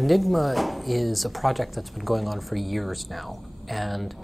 Enigma is a project that's been going on for years now. And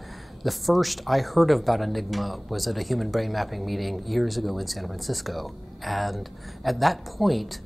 the first I heard about Enigma was at a human brain mapping meeting years ago in San Francisco. And at that point,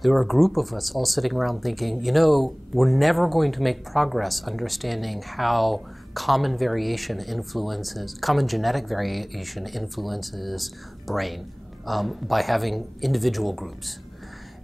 there were a group of us all sitting around thinking, you know, we're never going to make progress understanding how common variation influences, common genetic variation influences brain um, by having individual groups.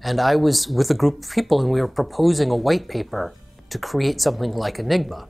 And I was with a group of people and we were proposing a white paper to create something like Enigma.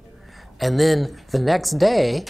And then the next day,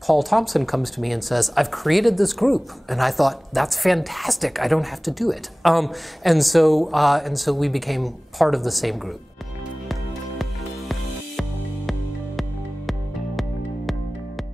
Paul Thompson comes to me and says, I've created this group. And I thought, that's fantastic. I don't have to do it. Um, and, so, uh, and so we became part of the same group.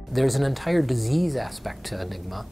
There's an entire disease aspect to Enigma,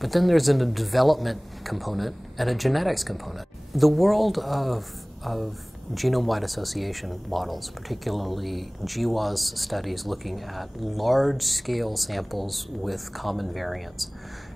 but then there's a development component and a genetics component. The world of, of genome-wide association models, particularly GWAS studies looking at large-scale samples with common variants,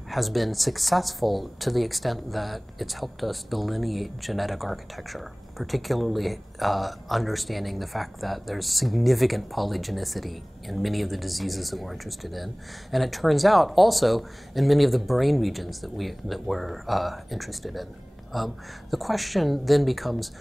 has been successful to the extent that it's helped us delineate genetic architecture, particularly uh, understanding the fact that there's significant polygenicity in many of the diseases that we're interested in. And it turns out also in many of the brain regions that, we, that we're uh, interested in. Um, the question then becomes,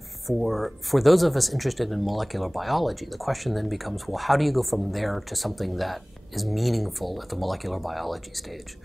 for, for those of us interested in molecular biology, the question then becomes, well, how do you go from there to something that is meaningful at the molecular biology stage?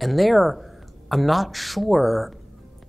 And there, I'm not sure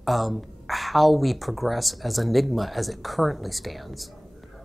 um, how we progress as Enigma as it currently stands,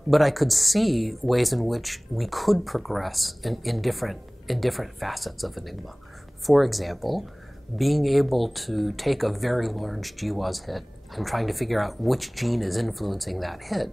but I could see ways in which we could progress in, in, different, in different facets of Enigma. For example, being able to take a very large GWAS hit and trying to figure out which gene is influencing that hit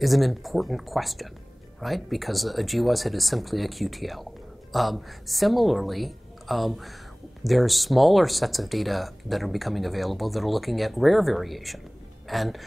is an important question, right? Because a GWAS hit is simply a QTL. Um, similarly, um, there are smaller sets of data that are becoming available that are looking at rare variation. And,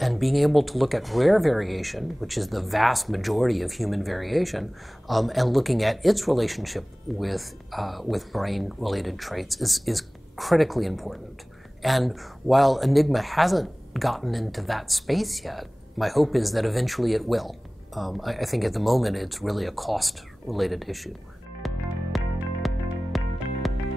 and being able to look at rare variation, which is the vast majority of human variation, um, and looking at its relationship with, uh, with brain-related traits is, is critically important. And while Enigma hasn't gotten into that space yet, my hope is that eventually it will. Um, I, I think at the moment it's really a cost-related issue.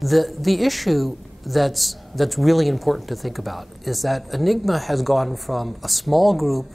The, the issue that's, that's really important to think about is that Enigma has gone from a small group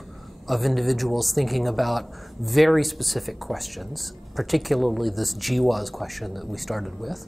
of individuals thinking about very specific questions particularly this GWAS question that we started with,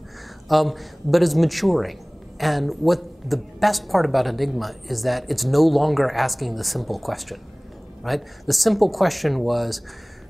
um, but is maturing. And what the best part about Enigma is that it's no longer asking the simple question, right? The simple question was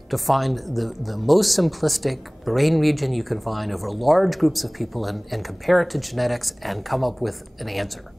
to find the, the most simplistic brain region you can find over large groups of people and, and compare it to genetics and come up with an answer.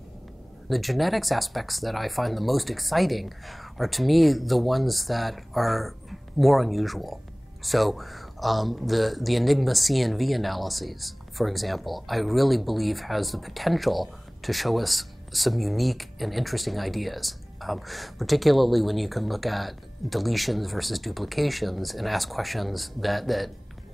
The genetics aspects that I find the most exciting are to me the ones that are more unusual. So um, the, the Enigma CNV analyses, for example, I really believe has the potential to show us some unique and interesting ideas. Um, particularly when you can look at deletions versus duplications and ask questions that, that,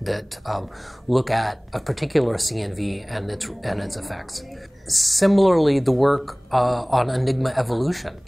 that um, look at a particular CNV and its, and its effects. Similarly, the work uh, on Enigma evolution,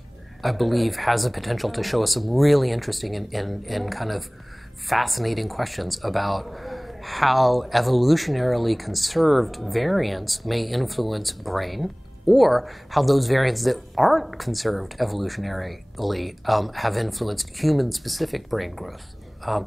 I believe, has the potential to show us some really interesting and, and, and kind of fascinating questions about how evolutionarily conserved variants may influence brain or how those variants that aren't conserved evolutionarily um, have influenced human-specific brain growth. Um,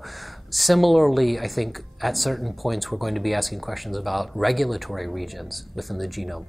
similarly, I think at certain points we're going to be asking questions about regulatory regions within the genome.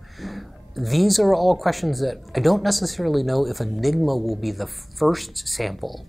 These are all questions that I don't necessarily know if Enigma will be the first sample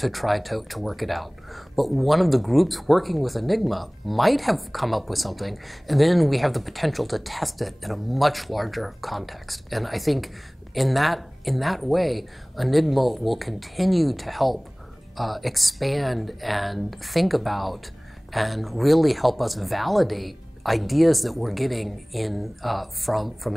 to try to, to work it out. But one of the groups working with Enigma might have come up with something, and then we have the potential to test it in a much larger context. And I think in that, in that way, Enigma will continue to help uh, expand and think about and really help us validate ideas that we're getting in uh, from, from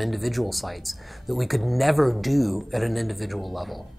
individual sites that we could never do at an individual level.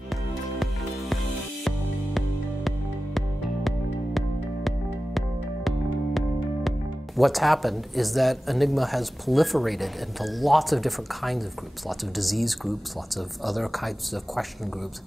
What's happened is that Enigma has proliferated into lots of different kinds of groups, lots of disease groups, lots of other kinds of question groups.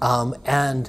Um, and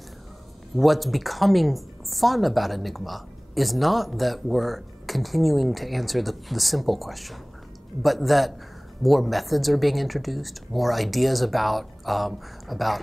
what's becoming fun about Enigma is not that we're continuing to answer the, the simple question, but that more methods are being introduced, more ideas about, um, about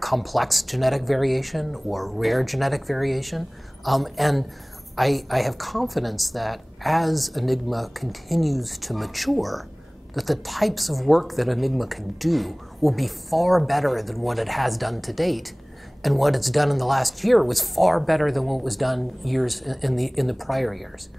complex genetic variation or rare genetic variation. Um, and I, I have confidence that as Enigma continues to mature, that the types of work that Enigma can do will be far better than what it has done to date. And what it's done in the last year was far better than what was done years in the, in the prior years.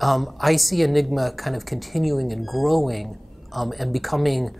Um, I see Enigma kind of continuing and growing um, and becoming,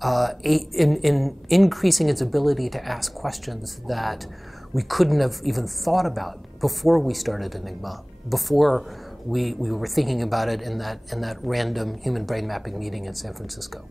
uh, a, in, in increasing its ability to ask questions that we couldn't have even thought about before we started Enigma, before we, we were thinking about it in that, in that random human brain mapping meeting in San Francisco.